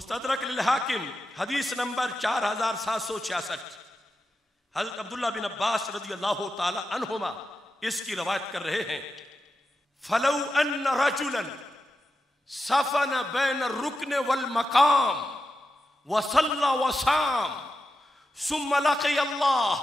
مستدرک للحاکم، حدیث نمبر چار ہزار سات سو چھیاسٹھ۔ حضرت عبداللہ بن عباس رضی اللہ تعالی عنہما اس کی روایت کر رہے ہیں۔ فلو ان رجلا سفن بین الرکن والمقام وصلى وصام ثم لقي الله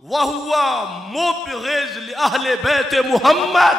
وهو مبغض لأهل بيت محمد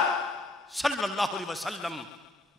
صلی اللہ علیہ وسلم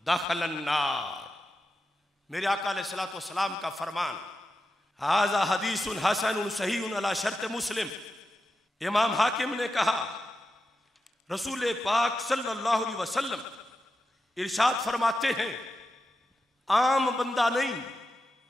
دخل النار۔ میرے آقا علیہ الصلوۃ والسلام کا فرمان هذا حدیث حسن صحیح علی شرط مسلم. امام حاکم نے کہا، رسول پاک صلی اللہ علیہ وسلم ارشاد فرماتے ہیں، عام بندہ نہیں،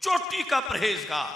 چوٹی کا پرہیزگار،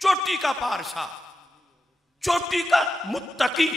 چوٹی کا پارشا چوٹی کا متقی۔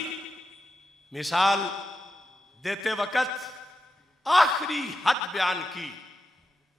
مثال دیتے وقت آخری حد بیان کی۔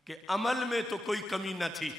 کہ عمل میں تو کوئی کمی نہ تھی،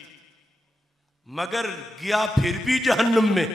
مگر گیا پھر بھی جہنم میں۔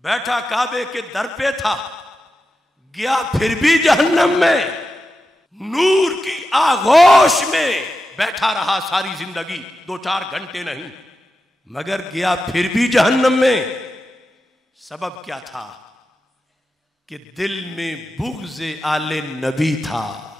بیٹھا کعبے کے در پہ تھا، گیا پھر بھی جہنم میں۔ نور کی آغوش میں بیٹھا رہا ساری زندگی، دو چار گھنٹے نہیں، مگر گیا پھر بھی جہنم میں۔ سبب کیا تھا؟ کہ دل میں بغض آل نبی تھا۔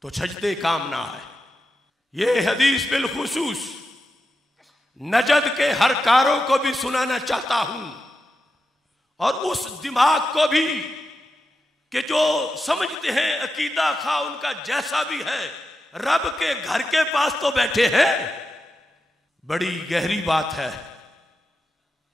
تو چھجتے کام نہ ہے یہ حدیث بالخصوص نجد کے ہر کاروں کو بھی سنانا چاہتا ہوں اور اس دماغ کو بھی کہ جو سمجھتے ہیں عقیدہ خواہ ان کا جیسا بھی ہے، رب کے گھر کے پاس تو بیٹھے ہیں۔ بڑی گہری بات ہے۔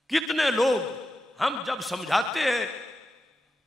کتنے لوگ ہم جب سمجھاتے ہیں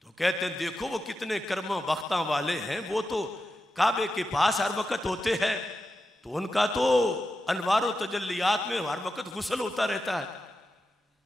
تو کہتے ہیں، دیکھو وہ کتنے کرم وقتاں والے ہیں۔ وہ تو کعبے کے پاس ہر وقت ہوتے ہیں۔ تو ان کا تو انوار و تجلیات میں ہر وقت غسل ہوتا رہتا ہے۔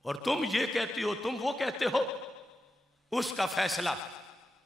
اور تم یہ کہتے ہو، تم وہ کہتے ہو، اس کا فیصلہ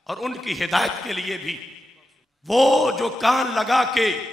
اور ان کی ہدایت کے لیے بھی۔ وہ جو کان لگا کے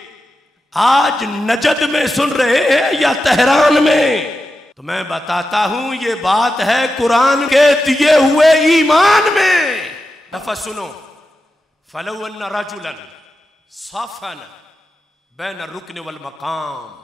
آج نجد میں سن رہے ہیں یا تہران میں، تو میں بتاتا ہوں، یہ بات ہے قرآن کے دیے ہوئے ایمان میں۔ دفعہ سنو، فلو ان رجلا صفن بین الرکن والمقام۔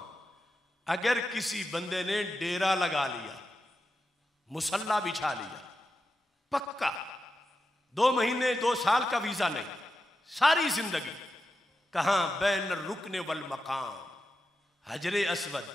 اگر کسی بندے نے ڈیرا لگا لیا، مسلح بچھا لیا، پکا، دو مہینے، دو سال کا ویزا نہیں، ساری زندگی، کہاں بین الرکن والمقام، حجر اسود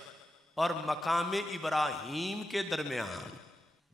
اور مقام ابراہیم کے درمیان،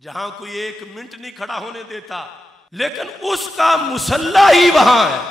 جہاں کوئی ایک منٹ نہیں کھڑا ہونے دیتا، لیکن اس کا مسلح ہی وہاں ہے۔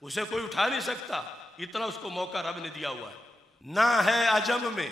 اسے کوئی اٹھا نہیں سکتا۔ اتنا اس کو موقع رب نے دیا ہوا ہے۔ نہ ہے عجم میں،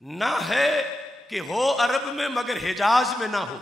نہ ہے کہ ہو عرب میں مگر حجاز میں نہ ہو۔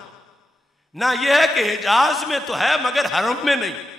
نہ یہ ہے کہ حجاز میں تو ہے مگر حرم میں نہیں۔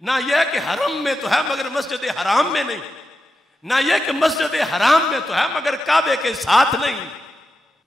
نہ یہ ہے کہ حرم میں تو ہے مگر مسجد حرام میں نہیں۔ نہ یہ کہ مسجد حرام میں تو ہے مگر کعبے کے ساتھ نہیں۔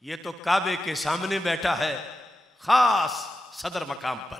یہ تو کعبے کے سامنے بیٹھا ہے خاص صدر مقام پر۔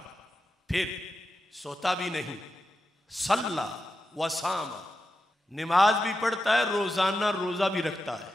پھر سوتا بھی نہیں۔ صلہ وسام نماز بھی پڑھتا ہے، روزانہ روزہ بھی رکھتا ہے۔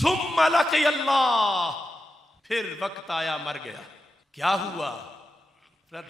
ثم لقی اللہ۔ پھر وقت آیا، مر گیا۔ کیا ہوا؟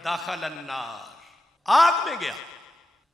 داخل النار۔ آگ میں گیا۔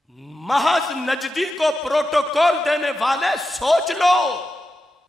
محض نجدی کو پروٹوکول دینے والے سوچ لو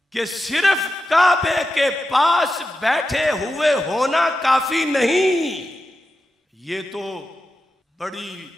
کہ صرف کعبے کے پاس بیٹھے ہوئے ہونا کافی نہیں۔ یہ تو بڑی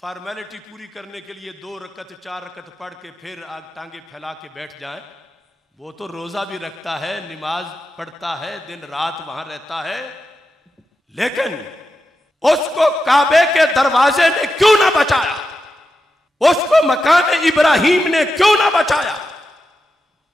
فارمیلٹی پوری کرنے کے لیے دو رکت، چار رکت پڑھ کے پھر آگ ٹانگے پھیلا کے بیٹھ جائیں۔ وہ تو روزہ بھی رکھتا ہے، نماز پڑھتا ہے، دن رات وہاں رہتا ہے۔ لیکن اس کو کعبے کے دروازے نے کیوں نہ بچایا؟ اس کو مکان ابراہیم نے کیوں نہ بچایا؟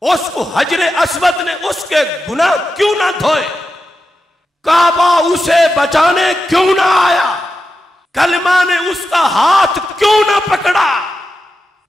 اس کو حجر اسود نے اس کے گناہ کیوں نہ دھوئے؟ کعبہ اسے بچانے کیوں نہ آیا؟ کلمہ نے اس کا ہاتھ کیوں نہ پکڑا؟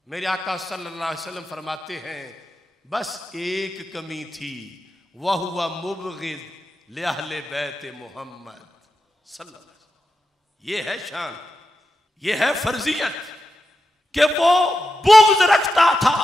میرے آقا صلی اللہ علیہ وسلم فرماتے ہیں، بس ایک کمی تھی وہ ہوا مبغض لہل بیت محمد۔ صلی اللہ علیہ وسلم۔ یہ ہے شان، یہ ہے فرضیت کہ وہ بغض رکھتا تھا،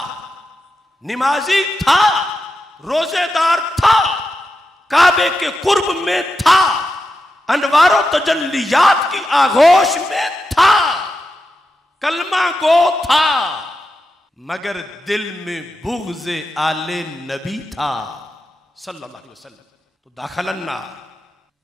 نمازی تھا، روزے دار تھا، کعبے کے قرب میں تھا۔ انوار و تجلیات کی آغوش میں تھا کلمہ گو تھا مگر دل میں بغض آل نبی تھا۔ صلی اللہ علیہ وسلم تو داخل النار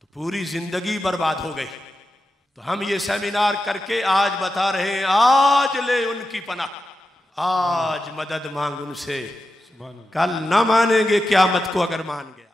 تو پوری زندگی برباد ہو گئی۔ تو ہم یہ سیمینار کر کے آج بتا رہے ہیں آج لے ان کی پناہ۔ آج مدد مانگ ان سے۔ کل نہ مانیں گے قیامت کو اگر مان گیا۔